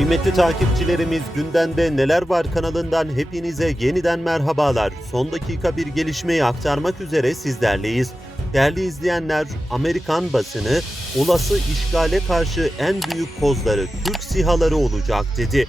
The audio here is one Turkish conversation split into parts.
Kıymetli takipçilerimiz gündemde neler var kanalından hepinize yeniden merhabalar. Son dakika bir gelişmeyi aktarmak üzere sizlerleyiz. Değerli izleyenler, Amerikan basını olası işgale karşı en büyük kozları Türk sihaları olacak dedi.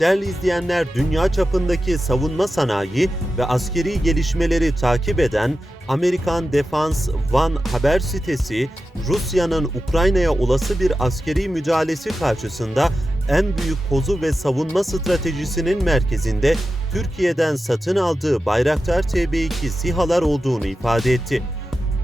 Değerli izleyenler, dünya çapındaki savunma sanayi ve askeri gelişmeleri takip eden Amerikan Defense One haber sitesi, Rusya'nın Ukrayna'ya olası bir askeri müdahalesi karşısında en büyük kozu ve savunma stratejisinin merkezinde Türkiye'den satın aldığı Bayraktar TB2 SİHA'lar olduğunu ifade etti.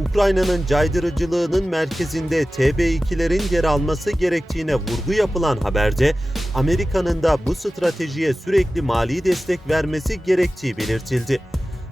Ukrayna'nın caydırıcılığının merkezinde TB2'lerin yer alması gerektiğine vurgu yapılan haberde Amerika'nın da bu stratejiye sürekli mali destek vermesi gerektiği belirtildi.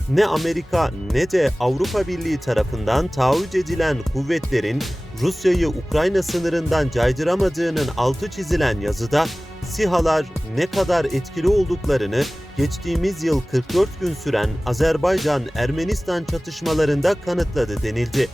Ne Amerika ne de Avrupa Birliği tarafından taahhüt edilen kuvvetlerin Rusya'yı Ukrayna sınırından caydıramadığının altı çizilen yazıda SİHA'lar ne kadar etkili olduklarını geçtiğimiz yıl 44 gün süren Azerbaycan-Ermenistan çatışmalarında kanıtladı denildi.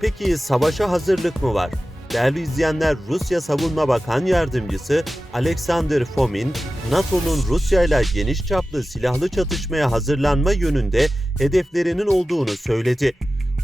Peki savaşa hazırlık mı var? Değerli izleyenler Rusya Savunma Bakan Yardımcısı Alexander Fomin, NATO'nun Rusya ile geniş çaplı silahlı çatışmaya hazırlanma yönünde hedeflerinin olduğunu söyledi.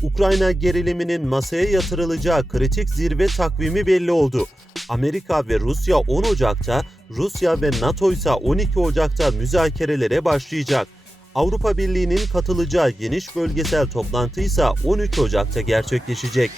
Ukrayna geriliminin masaya yatırılacağı kritik zirve takvimi belli oldu. Amerika ve Rusya 10 Ocak'ta, Rusya ve NATO ise 12 Ocak'ta müzakerelere başlayacak. Avrupa Birliği'nin katılacağı geniş bölgesel toplantı ise 13 Ocak'ta gerçekleşecek.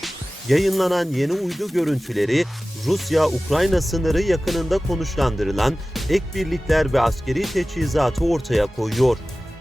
Yayınlanan yeni uydu görüntüleri Rusya-Ukrayna sınırı yakınında konuşlandırılan ek birlikler ve askeri teçhizatı ortaya koyuyor.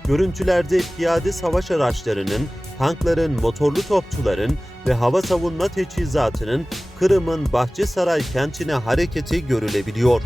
Görüntülerde piyade savaş araçlarının, tankların, motorlu topçuların ve hava savunma teçhizatının Kırım'ın Bahçesaray kentine hareketi görülebiliyor.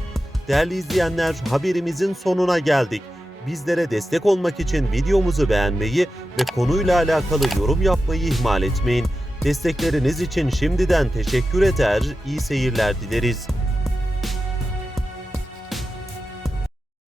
Değerli izleyenler haberimizin sonuna geldik. Bizlere destek olmak için videomuzu beğenmeyi ve konuyla alakalı yorum yapmayı ihmal etmeyin. Destekleriniz için şimdiden teşekkür eder, iyi seyirler dileriz.